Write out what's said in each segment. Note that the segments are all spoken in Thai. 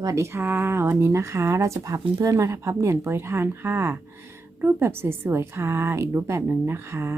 สวัสดีค่ะ วันนี้นะคะเราจะพาเพื่อนๆมาพับเหรียญโปรยทานค่ะ รูปแบบสวยๆค่ะ อีกรูปแบบหนึ่งนะคะ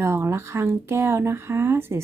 ดอกละคังแก้วนะคะ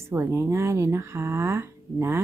สวยๆง่าย ๆเลยนะคะนะ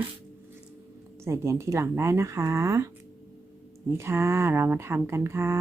ใส่เหรียญที่หลังได้นะคะ นี่ค่ะเรามาทำกันค่ะ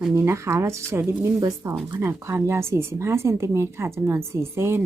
วันนี้นะคะเราจะใช้ริบบิ้นเบอร์2ขนาดความยาว 45เซนติเมตรค่ะจำนวน 4 เส้น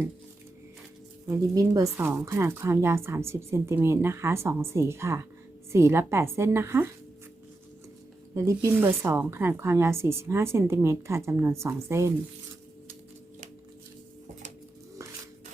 ริบบิ้นเบอร์ 2 ขนาดความยาว 30เซนติเมตรนะคะ 2 สีค่ะ สีละ 8 เส้นนะคะและริบบิ้นเบอร์ 2 ขนาดความยาว 45เซนติเมตรค่ะจำนวน 2 เส้น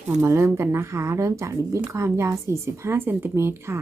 เรามาเริ่มกันนะคะ เริ่มจากริบบิ้นความยาว 45เซนติเมตรค่ะ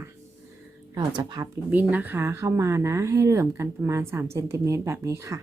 เราจะพับริบบิ้นนะคะ เข้ามานะ ให้เหลื่อมกันประมาณ3เซนติเมตรแบบนี้ค่ะ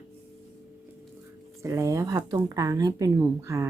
เสร็จแล้วพับตรงกลางให้เป็นมุมค่ะ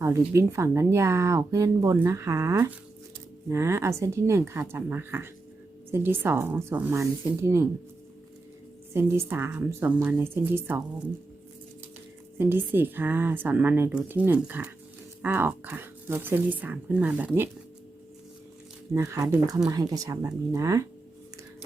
เอาริบบิ้นฝั่งด้านยาวขึ้นด้านบนนะคะนะเอาเส้นที่หนึ่งค่ะจับมาค่ะ เส้นที่สองสวมมาในเส้นที่หนึ่งเส้นที่สามสวมมาในเส้นที่สองเส้นที่สี่ค่ะ สอนมาในรูที่หนึ่งค่ะ อ้าออกค่ะ ลบเส้นที่สามขึ้นมาแบบนี้นะคะ ดึงเข้ามาให้กระชับแบบนี้นะ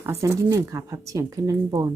เอาเส้นที่หนึ่งค่ะ พับเฉียงขึ้นด้านบน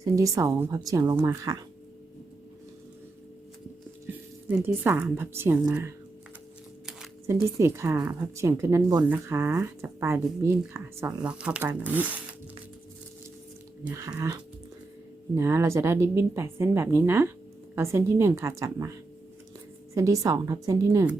เส้นที่สองพับเฉียงลงมาค่ะ เส้นที่สามพับเฉียงมา เส้นที่สี่ค่ะ พับเฉียงขึ้นด้านบนนะคะจับปลายริบบิ้นค่ะ สอดล็อกเข้าไปแบบนี้นะคะนะเราจะได้ริบบิ้นแปดเส้นแบบนี้นะเอาเส้นที่หนึ่งค่ะจับมา เส้นที่สองทับเส้นที่หนึ่ง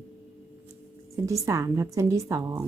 เส้นที่สามทับเส้นที่สอง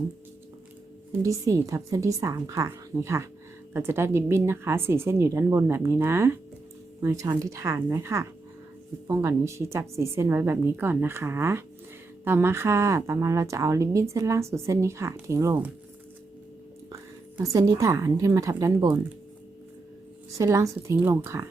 เส้นที่สี่ทับเส้นที่สามค่ะนี่ค่ะ เราจะได้ริบบิ้นนะคะสี่เส้นอยู่ด้านบนแบบนี้นะมือช้อนที่ฐานไว้ค่ะ นิ้วโป้งกับนิ้วชี้จับสีเส้นไว้แบบนี้ก่อนนะคะ ต่อมาค่ะ ต่อมาเราจะเอาริบบิ้นเส้นล่างสุดเส้นนี้ค่ะทิ้งลงเอาเส้นที่ฐานขึ้นมาทับด้านบน เส้นล่างสุดทิ้งลงค่ะ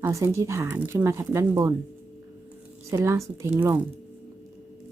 เอาเส้นที่ฐานขึ้นมาทับด้านบน เส้นล่างสุดทิ้งลง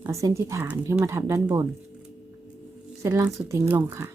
เอาเส้นที่ฐานขึ้นมาทับด้านบน เส้นล่างสุดทิ้งลงค่ะ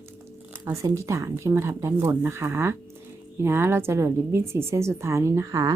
เอาเส้นที่ฐานขึ้นมาทับด้านบนนะคะนี่นะเราจะเหลือริบบิ้นสีเส้นสุดท้ายนี้นะคะ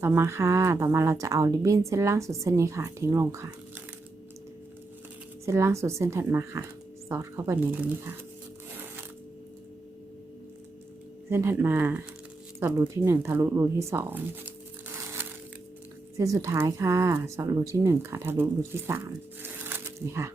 ต่อมาค่ะ ต่อมาเราจะเอาริบบิ้นเส้นล่างสุดเส้นนี้ค่ะ ทิ้งลงค่ะ เส้นล่างสุดเส้นถัดมาค่ะ สอดเข้าไปในรูนี้ค่ะ เส้นถัดมาสอดรูที่หนึ่งทะลุรูที่สองเส้นสุดท้ายค่ะ สอดรูที่หนึ่งค่ะ ทะลุรูที่สามนี่ค่ะ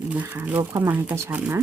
นี่นะคะ รวบเข้ามาให้กระชับนะ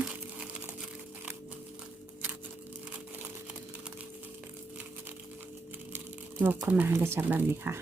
ลบเข้ามาให้กระชับแบบนี้ค่ะ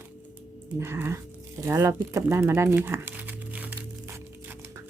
นะคะเสร็จแล้วเราพลิกกลับด้านมาด้านนี้ค่ะ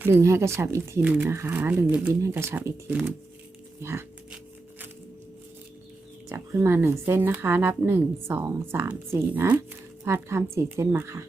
ดึงให้กระชับอีกทีหนึ่งนะคะ ดึงริบบิ้นให้กระชับอีกทีหนึ่งนี่ค่ะ จับขึ้นมาหนึ่งเส้นนะคะ นับหนึ่งสองสามสี่นะพาดข้ามสี่เส้นมาค่ะ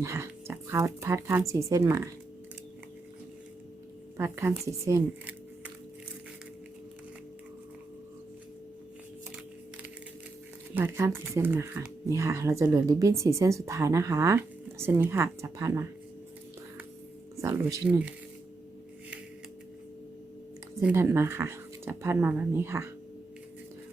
นะคะจับเข้าพาดข้ามสี่เส้นมาพาดข้ามสี่เส้น บาดข้ามสีเส้นนะคะ นี่ค่ะ เราจะเหลือริบบิ้นสีเส้นสุดท้ายนะคะ เส้นนี้ค่ะ จับพันมาสอดรูที่หนึ่ง เส้นถัดมาค่ะ จับพันมาแบบนี้ค่ะ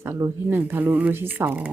สอดรูที่หนึ่งทะลุรูที่สอง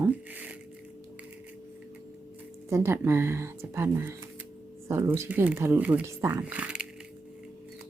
เส้นถัดมาจับพันมาสอดรูที่หนึ่งทะลุรูที่สามค่ะ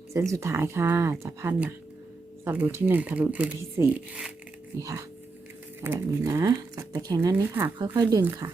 เส้นสุดท้ายค่ะ จับพันมาสอดรูที่หนึ่งทะลุรูที่สี่นี่ค่ะ แบบนี้นะ จับตะแคงด้านนี้ค่ะ ค่อยๆ ดึงค่ะ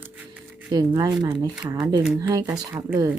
ดึงไล่มานะคะ ดึงให้กระชับเลย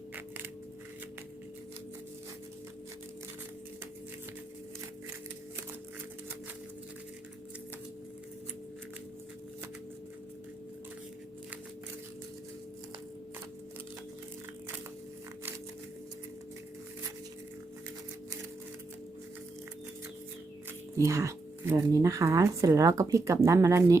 นี่ค่ะ แบบนี้นะคะ เสร็จแล้วเราก็พลิกกลับด้านมาด้านนี้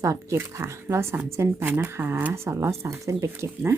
สอดเก็บค่ะลอดสามเส้นไปนะคะ สอดลอดสามเส้นไปเก็บนะ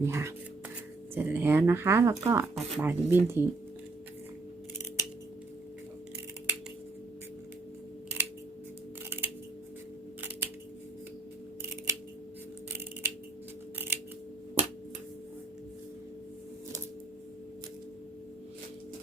นี่ค่ะ เสร็จแล้วนะคะ แล้วก็ตัดปลายริบบิ้นทิ้ง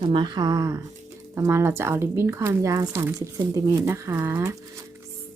ต่อมาค่ะ ต่อมาเราจะเอาริบบิ้นความยาว 30เซนติเมตรนะคะ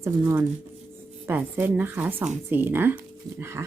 จำนวน 8 เส้นนะคะ2สีนะนี่นะคะ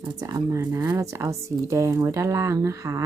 เราจะเอามานะ เราจะเอาสีแดงไว้ด้านล่างนะคะ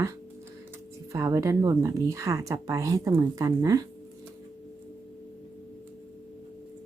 สีฟ้าไว้ด้านบนแบบนี้ค่ะ จับไปให้เสมอกันนะ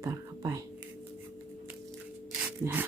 ตัดเข้าไปนะคะ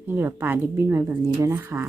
ให้เหลือปลายริบบิ้นไว้แบบนี้ด้วยนะคะ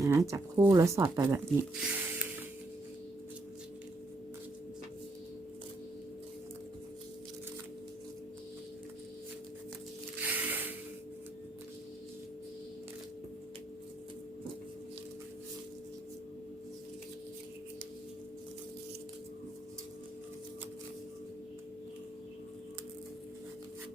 นะจับคู่แล้วสอดไปแบบนี้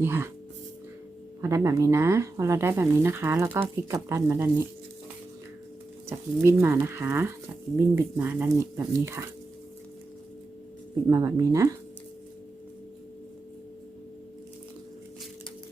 นี่ค่ะ พอได้แบบนี้นะ พอเราได้แบบนี้นะคะ แล้วก็พลิกกลับด้านมาด้านนี้ จับบินมานะคะ จับบินบิดมาด้านนี้แบบนี้ค่ะ บิดมาแบบนี้นะ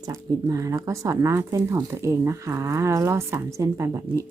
จับบิดมาแล้วก็สอดหน้าเส้นของตัวเองนะคะ แล้วลอดสามเส้นไปแบบนี้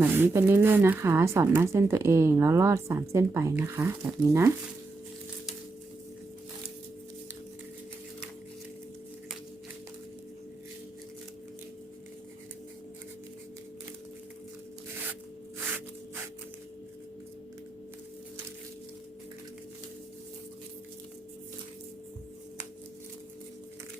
แบบนี้ไปเรื่อยๆนะคะ สอดหน้าเส้นตัวเองแล้วลอดสามเส้นไปนะคะ แบบนี้นะ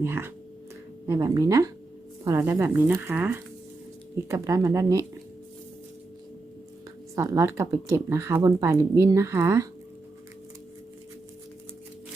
นี่ค่ะได้แบบนี้นะ พอเราได้แบบนี้นะคะพลิกกลับด้านมาด้านนี้ สอดลอดกลับไปเก็บนะคะ บนปลายริบบิ้นนะคะ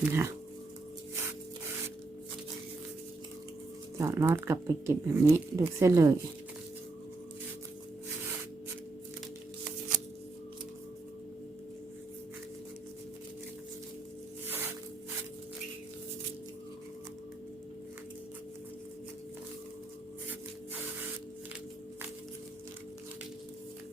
นี่ค่ะสอดลอดกลับไปเก็บแบบนี้ดูเส้นเลย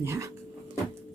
นี่ค่ะ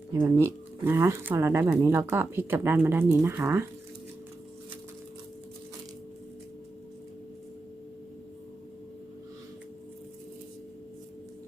ในแบบนี้นะคะพอเราได้แบบนี้เราก็พลิกกลับด้านมาด้านนี้นะคะ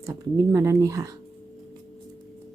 จับริบบิ้นมาด้านนี้ค่ะ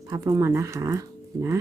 พับลงมานะคะนะ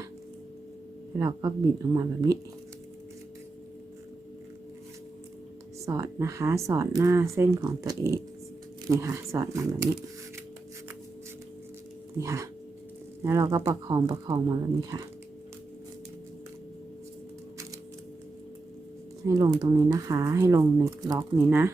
เราก็บิดออกมาแบบนี้ สอดนะคะ สอดหน้าเส้นของตัวเองนี่ค่ะ สอดมาแบบนี้ นี่ค่ะ แล้วเราก็ประคองประคองมาแบบนี้ค่ะ ให้ลงตรงนี้นะคะ ให้ลงในล็อกนี้นะ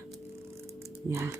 นี่ค่ะ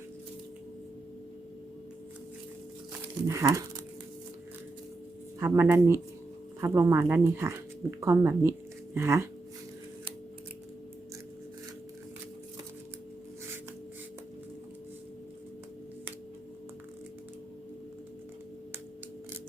นะคะพับมาด้านนี้ พับลงมาด้านนี้ค่ะบิดคอมแบบนี้นะคะ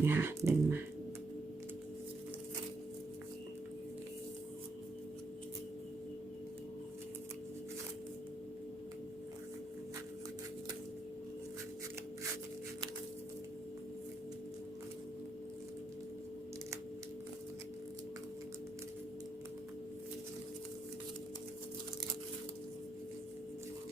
นี่ค่ะดึ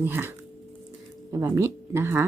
นี่ค่ะเป็นแบบนี้นะคะ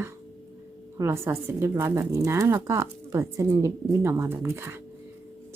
พอเราสอดเสร็จเรียบร้อยแบบนี้นะ แล้วก็เปิดเส้นริบบิ้นออกมาแบบนี้ค่ะ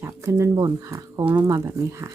จับขึ้นด้านบนค่ะ โค้งลงมาแบบนี้ค่ะ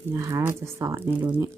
นี่นะคะ เราจะสอดในรูนี้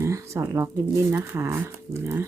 นะสอดล็อกริบบิ้นนะคะนี่นะ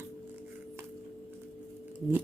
นี่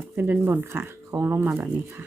จับขึ้นด้านบนค่ะ โค้งลงมาแบบนี้ค่ะ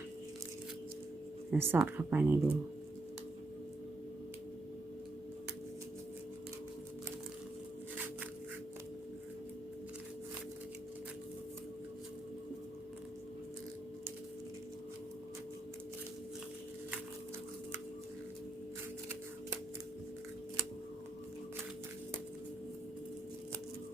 แล้วสอดเข้าไปในรู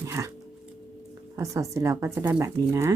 นี่ค่ะ พอสอดเสร็จแล้วก็จะได้แบบนี้นะ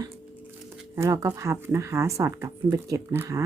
แแล้วเราก็พับนะคะ สอดกลับขึ้นไปเก็บนะคะ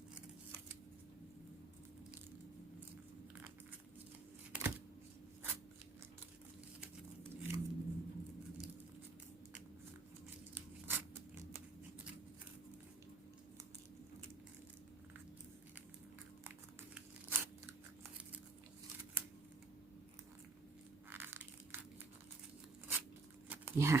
นี่ค่ะ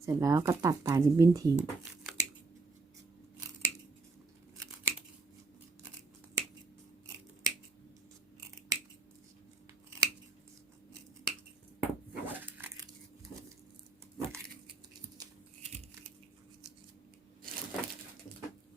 เสร็จแล้วก็ตัดปลายริบบิ้นทิ้ง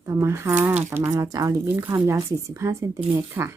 ต่อมาค่ะ ต่อมาเราจะเอาริบบิ้นความยาว 45เซนติเมตรค่ะ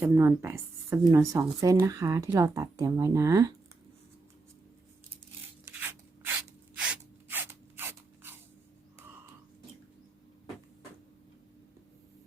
จำนวน8จำนวน 2 เส้นนะคะ ที่เราตัดเตรียมไว้นะ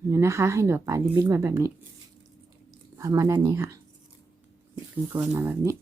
เนี่ยนะคะ ให้เหลือปลายริบบิ้นไว้แบบนี้พับมาด้านนี้ค่ะเป็นโกนมาแบบนี้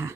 ค่ะ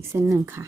อีกเส้นหนึ่งค่ะ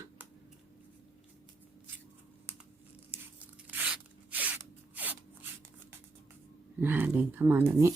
นะคะดึงเข้ามาแบบนี้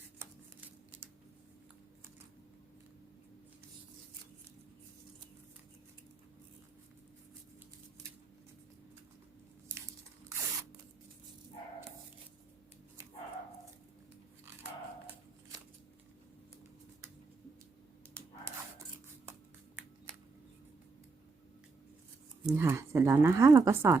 นี่ค่ะ เสร็จแล้วนะคะ เราก็สอด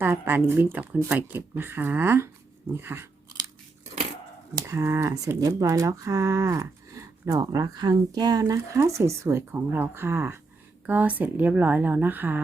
ตาปลานิบบินกลับขึ้นไปเก็บนะคะ นี่ค่ะนี่ค่ะ เสร็จเรียบร้อยแล้วค่ะ ดอกระฆังแก้วนะคะ สวยๆของเราค่ะ ก็เสร็จเรียบร้อยแล้วนะคะ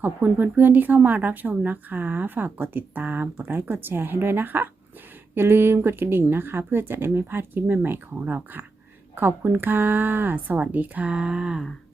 ขอบคุณเพื่อนๆที่เข้ามารับชมนะคะ ฝากกดติดตาม กดไลค์ กดแชร์ให้ด้วยนะคะ อย่าลืมกดกระดิ่งนะคะ เพื่อจะได้ไม่พลาดคลิปใหม่ ๆ ของเราค่ะ ขอบคุณค่ะ สวัสดีค่ะ